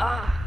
Ah.